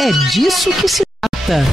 É disso que se trata.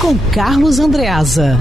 Com Carlos Andreasa.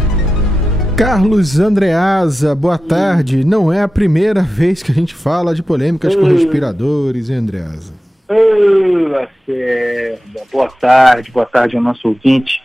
Carlos Andreasa, boa tarde. Não é a primeira vez que a gente fala de polêmicas com respiradores, hein, Andreasa? Lacerda, boa tarde, boa tarde ao nosso ouvinte.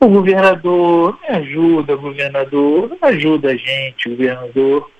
O governador, me ajuda, governador, ajuda a gente, governador.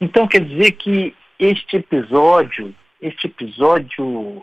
Então quer dizer que este episódio, este episódio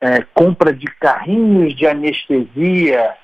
é, compra de carrinhos de anestesia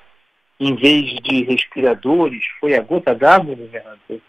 em vez de respiradores foi a gota d'água, governador?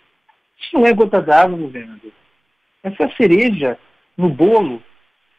Isso não é gota d'água, governador. Essa é a cereja no bolo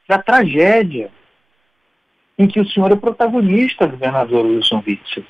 da tragédia em que o senhor é protagonista, governador Wilson Witzel.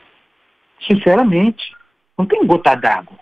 Sinceramente, não tem gota d'água.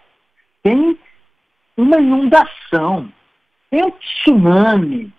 Tem uma inundação, tem um tsunami,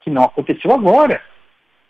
que não aconteceu agora,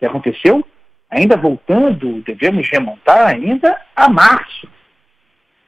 que aconteceu ainda voltando, devemos remontar ainda a março.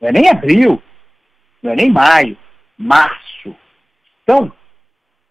Não é nem abril, não é nem maio, março. Então,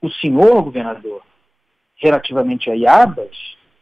o senhor governador, relativamente a Iabas,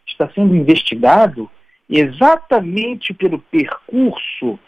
está sendo investigado exatamente pelo percurso,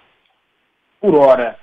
por hora,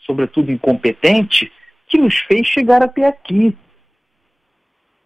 sobretudo incompetente, que nos fez chegar até aqui.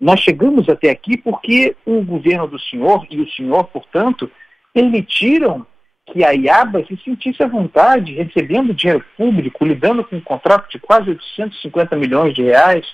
Nós chegamos até aqui porque o governo do senhor e o senhor, portanto, permitiram que a IABA se sentisse à vontade, recebendo dinheiro público, lidando com um contrato de quase 850 milhões de reais,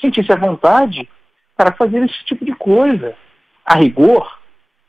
sentisse à vontade para fazer esse tipo de coisa. A rigor,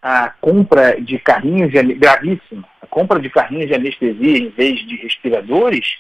a compra de carrinhos de gravíssima, a compra de carrinhos de anestesia em vez de respiradores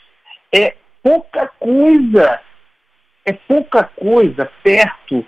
é pouca coisa, é pouca coisa perto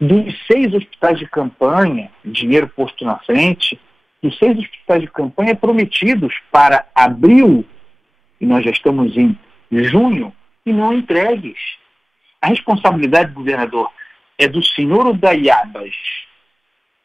dos seis hospitais de campanha, dinheiro posto na frente, dos seis hospitais de campanha prometidos para abril, e nós já estamos em junho, e não entregues. A responsabilidade, governador, é do senhor ou da Iabas?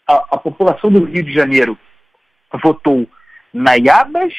A, a população do Rio de Janeiro votou na Iabas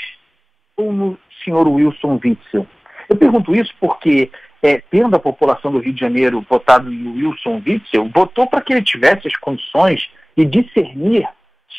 ou no senhor Wilson Witzel? Eu pergunto isso porque, é, tendo a população do Rio de Janeiro votado no Wilson Witzel, votou para que ele tivesse as condições de discernir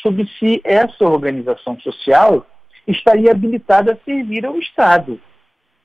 sobre se essa organização social estaria habilitada a servir ao Estado.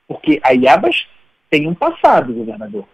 Porque a IABAS tem um passado, governador.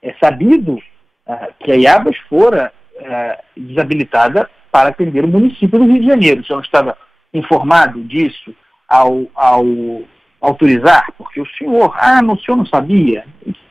É sabido ah, que a IABAS fora ah, desabilitada para atender o município do Rio de Janeiro. O senhor estava informado disso ao, ao autorizar? Porque o senhor, ah, não, o senhor não sabia?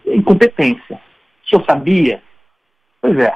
Incompetência. O senhor sabia? Pois é.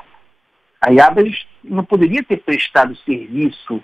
A IABAS não poderia ter prestado serviço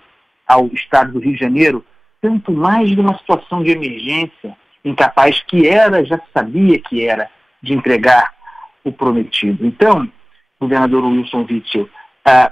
ao Estado do Rio de Janeiro, tanto mais de uma situação de emergência, incapaz que era, já sabia que era, de entregar o prometido. Então, governador Wilson Witzel, a,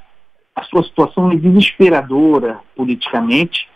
a sua situação é desesperadora politicamente,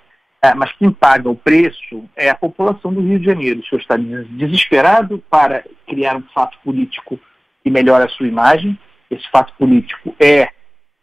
mas quem paga o preço é a população do Rio de Janeiro. O senhor está desesperado para criar um fato político que melhore a sua imagem. Esse fato político é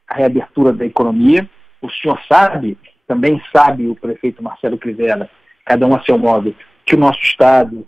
a reabertura da economia. O senhor sabe, também sabe o prefeito Marcelo Crivella, cada um a seu modo, que o nosso Estado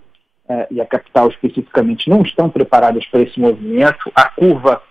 eh, e a capital especificamente não estão preparadas para esse movimento. A curva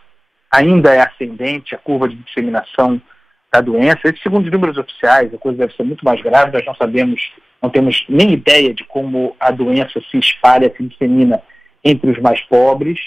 ainda é ascendente, a curva de disseminação da doença. E, segundo os números oficiais, a coisa deve ser muito mais grave. Nós não sabemos, não temos nem ideia de como a doença se espalha, se dissemina entre os mais pobres.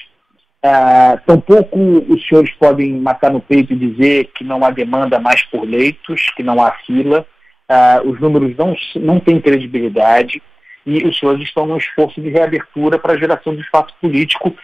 Ah, tampouco os senhores podem matar no peito e dizer que não há demanda mais por leitos, que não há fila. Ah, os números não, não têm credibilidade e os senhores estão num esforço de reabertura para a geração de espaço político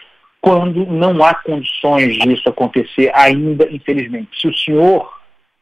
quando não há condições disso acontecer ainda, infelizmente. Se o senhor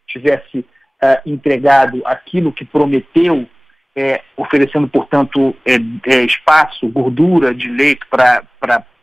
tivesse ah, entregado aquilo que prometeu, é, oferecendo, portanto, é, é, espaço, gordura de leito para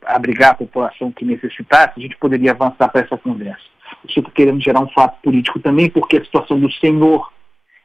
abrigar a população que necessitasse, a gente poderia avançar para essa conversa. Estou está querendo gerar um fato político também, porque a situação do senhor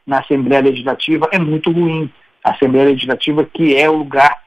na Assembleia Legislativa é muito ruim. A Assembleia Legislativa que é o lugar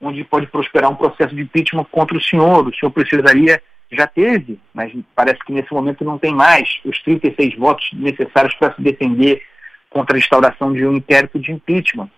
onde pode prosperar um processo de impeachment contra o senhor. O senhor precisaria, já teve, mas parece que nesse momento não tem mais, os 36 votos necessários para se defender contra a instauração de um inquérito de impeachment.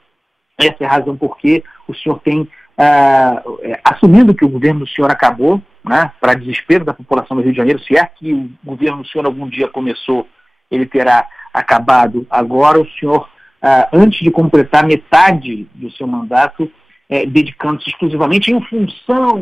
Essa é a razão por que o senhor tem uh, assumindo que o governo do senhor acabou, né, para desespero da população do Rio de Janeiro, se é que o governo do senhor algum dia começou, ele terá acabado agora, o senhor ah, antes de completar metade do seu mandato, é, dedicando-se exclusivamente em função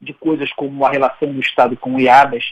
de coisas como a relação do Estado com o IABAS,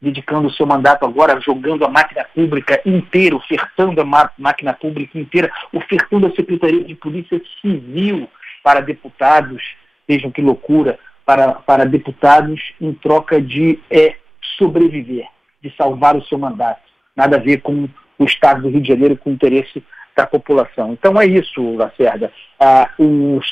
dedicando o seu mandato agora, jogando a máquina pública inteira, ofertando a máquina pública inteira, ofertando a Secretaria de Polícia Civil para deputados, vejam que loucura, para, para deputados em troca de é, sobreviver, de salvar o seu mandato. Nada a ver com o Estado do Rio de Janeiro, com o interesse da população. Então é isso, Lacerda. Ah, os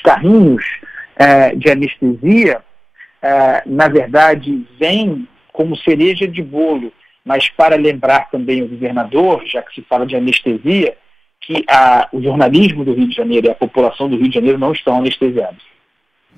carrinhos eh, de anestesia, eh, na verdade, vêm como cereja de bolo, mas para lembrar também o governador, já que se fala de anestesia, que a, o jornalismo do Rio de Janeiro e a população do Rio de Janeiro não estão anestesiados.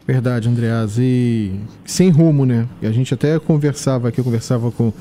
Verdade, Andreas. E sem rumo, né? E a gente até conversava aqui, eu conversava com,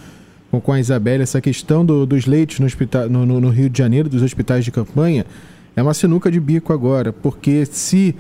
com, a Isabela, essa questão do, dos leitos no, hospital, no, no, no Rio de Janeiro, dos hospitais de campanha, é uma sinuca de bico agora, porque se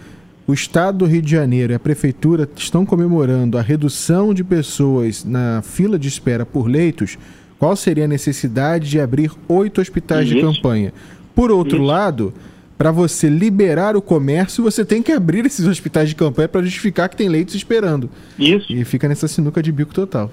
o Estado do Rio de Janeiro e a Prefeitura estão comemorando a redução de pessoas na fila de espera por leitos, qual seria a necessidade de abrir oito hospitais Isso. de campanha? Por outro Isso. lado, para você liberar o comércio, você tem que abrir esses hospitais de campanha para justificar que tem leitos esperando. Isso. E fica nessa sinuca de bico total.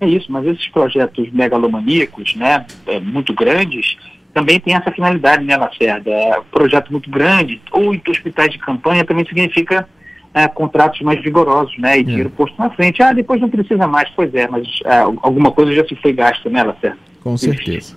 É isso, mas esses projetos megalomaníacos, né, é, muito grandes, também tem essa finalidade, né, Lacerda? É um projeto muito grande, oito hospitais de campanha também significa é, contratos mais vigorosos, né? E é. dinheiro posto na frente. Ah, depois não precisa mais. Pois é, mas é, alguma coisa já se foi gasta, né, Lacerda? Com certeza.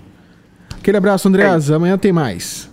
Aquele abraço, Andreas. É. Amanhã tem mais.